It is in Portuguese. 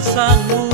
nossa.